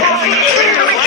Oh,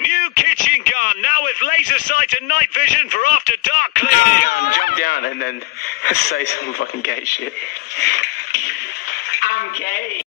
New kitchen gun, now with laser sight and night vision for after dark cleaning. Jump down and then say some fucking gay shit. I'm gay.